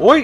โอ้ย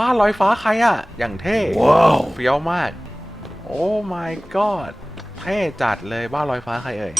บ้านลอยฟ้าใครอะอย่างเท่ว้าวเฟี้ยวมาก โอ้ my god เท่จัดเลยบ้านลอยฟ้าใครเอ่ย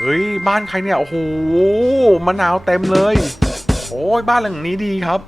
เฮ้ย บ้านใครเนี่ย โอ้โหมะนาวเต็มเลย โอ้ย บ้านหลังนี้ดีครับ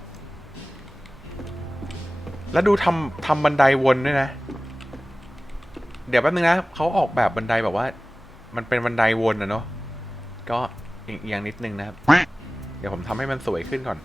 แล้วดูทำทำบันไดวนด้วยนะ เดี๋ยวแป๊บนึงนะเขาออกแบบบันไดแบบว่า มันเป็นบันไดวนอะเนาะก็เอียงๆนิดนึงนะครับ เดี๋ยวผมทำให้มันสวยขึ้นก่อน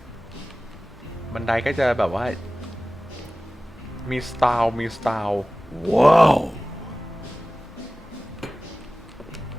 บันไดก็จะแบบว่า มีสไตล์มีสไตล์ว้าว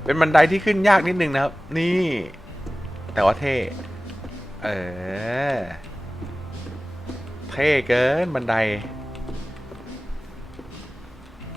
เป็นบันไดที่ขึ้นยากนิดนึงนะครับ นี่ แต่ว่าเท่ เออ เท่เกินบันได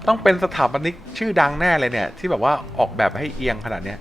ต้องเป็นสถาปนิกชื่อดังแน่เลยเนี่ย ที่แบบว่าออกแบบให้เอียงขนาดเนี้ย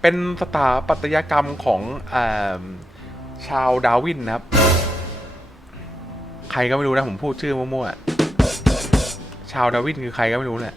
เป็นสถาปัตยกรรมของอาชาวดาร์วินนะครับ ใครก็ไม่รู้นะผมพูดชื่อมั่วๆ ชาวดาวินคือใครก็ไม่รู้เนี่ย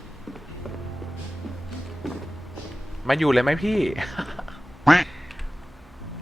มาอยู่เลยไหมพี่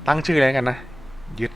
ตั้งชื่ออะไรกันนะ ยึด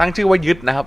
ตั้งชื่อว่ายึดนะครับ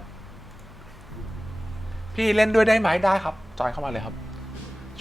พี่เล่นด้วยได้ไหมได้ครับ จอยเข้ามาเลยครับ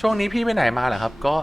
ช่วงนี้พี่ไปไหนมาเหรอครับ ก็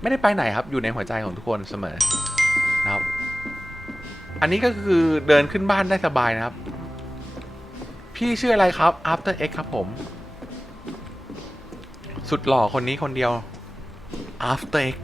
ไม่ได้ไปไหนครับ อยู่ในหัวใจของทุกคนเสมอนะครับ อันนี้ก็คือเดินขึ้นบ้านได้สบายนะครับ พี่ชื่ออะไรครับ After X ครับผม สุดหล่อคนนี้คนเดียว After X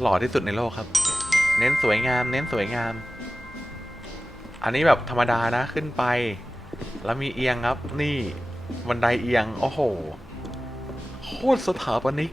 หล่อที่สุดในโลกครับ เน้นสวยงาม เน้นสวยงาม อันนี้แบบธรรมดานะขึ้นไป แล้วมีเอียงครับ นี่บันไดเอียง โอ้โห โคตรสถาปนิก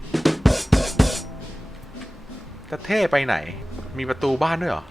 จะเท่ไปไหน มีประตูบ้านด้วยเหรอ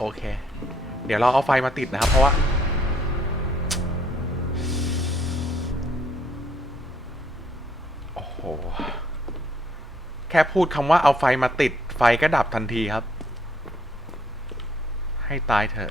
โอเค ดี๋ยวเราเอาไฟมาติดนะครับ เพราะว่า โอ้โห แค่พูดคำว่าเอาไฟมาติด ไฟก็ดับทันทีครับ ให้ตายเถอะ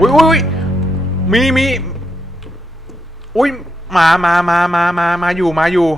อุ้ยอุ้ยอุ๊ยมีมีอุ้ยมามามามามามาอยู่มาอยู่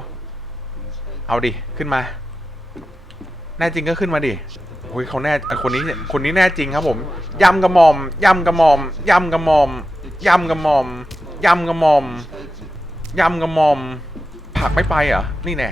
เอาดิ ขึ้นมา แน่จริงก็ขึ้นมาดิ อุ้ยเขาแน่คนนี้เนี่ยคนนี้แน่จริงครับผมยำกระหม่อมยำกระหม่อมยำกระหม่อมยำกระหม่อมยำกระหม่อมยำกระหม่อม ผักไม่ไปเหรอนี่แน่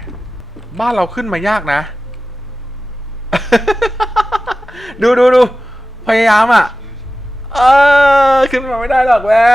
บ้านเราขึ้นมายากนะ ดูดูดูพยายามอะ เออขึ้นมาไม่ได้หรอกเว้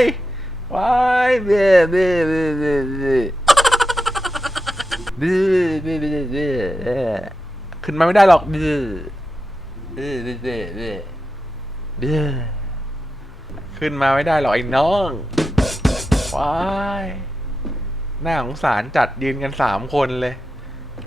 ยว้ายเบ้เบ้เบ้เบ้เบ้เบ้เบ้เบ้เบ้ ขึ้นมาไม่ได้หรอกเบ้เบ้เบ้เบ้เบ้เบ้ขึ้นมาไม่ได้หรอกไอ้น้องว้ายน่าสงสารจัดยืนกันสามคนเลย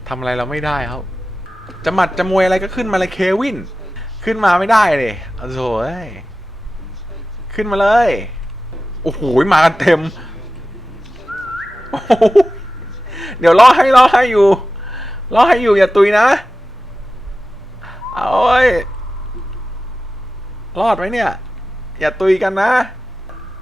ทำอะไรเราไม่ได้ครับ จะหมัดจะมวยอะไรก็ขึ้นมาเลยเควิน ขึ้นมาไม่ได้เลยโอ้โหเอ้ยขึ้นมาเลย โอ้โห มากันเต็มโอ้โหเดี๋ยวรอให้รอให้อยู่รอให้อยู่อย่าตุยนะ เอาเอ้ย รอดไหมเนี่ย อย่าตุยกันนะ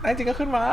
แน่จริงก็ขึ้นมา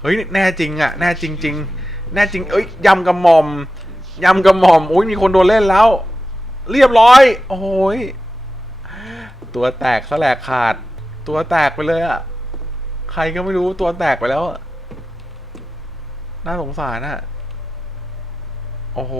เฮ้ยแน่จริงอะแน่จริงจริงแน่จริง เอ้ยยำกระหม่อมยำกระหม่อมโอ้ยมีคนโดนเล่นแล้ว เรียบร้อย โอ้ยตัวแตกสแลกขาด ตัวแตกไปเลยอะใครก็ไม่รู้ตัวแตกไปแล้ว น่าสงสารอะโอ้โห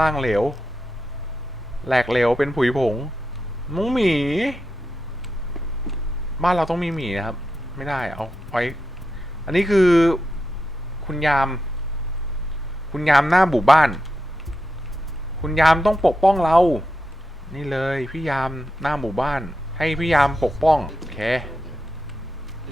ร่างเหลวแหลกเหลวเป็นผุยผงมุ้งหมี บ้านเราต้องมีหมีนะครับ ไม่ได้เอาไว้อันนี้คือ คุณยาม คุณยามหน้าบุบ้าน คุณยามต้องปกป้องเรา นี่เลยพี่ยามหน้าหมู่บ้าน ให้พี่ยามปกป้องโอเค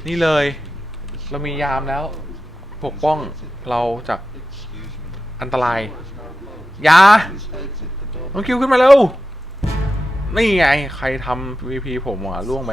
นี่เลย เรามียามแล้ว ปกป้องเราจากอันตรายยาน้องคิวขึ้นมาเร็วนี่ไง ใครทำ VP ผมอะล่วงไป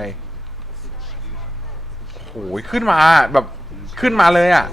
โอ้ยขึ้นมาแบบขึ้นมาเลยอะ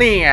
นี่ไง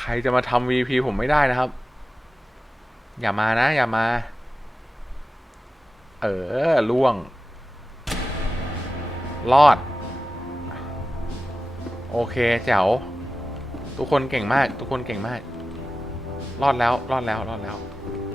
ใครจะมาทำ VP ผมไม่ได้นะครับ อย่ามานะ อย่ามา เออล่วง รอด โอเคแจ๋วทุกคนเก่งมาก ทุกคนเก่งมาก รอดแล้ว รอดแล้ว รอดแล้ว